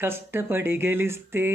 కష్టపడి గెలిస్తే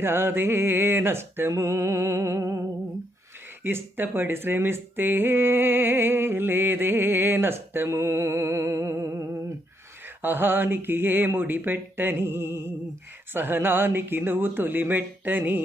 రాదే నష్టము. ఇష్టపడి శ్రమిస్తే లేదే నష్టము. అహానికి ఏ ముడి పెట్టని సహనానికి నువ్వు తొలిమెట్టని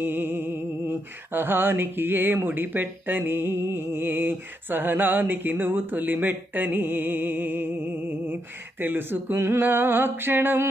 అహానికి ఏ ముడి పెట్టని సహనానికి నువ్వు తొలిమెట్టని తెలుసుకున్న క్షణం.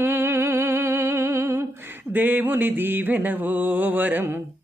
దేవుని దీవెనవో వరం.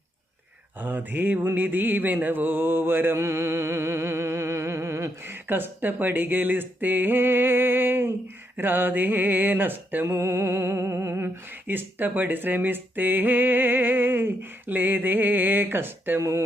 ఆ దేవుని దీవెనవో వరం. కష్టపడి గెలిస్తే రాదే నష్టము. ఇష్టపడి శ్రమిస్తే లేదే కష్టము.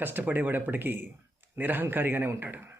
కష్టపడేవాడప్పటికీ నిరహంకారిగానే ఉంటాడు.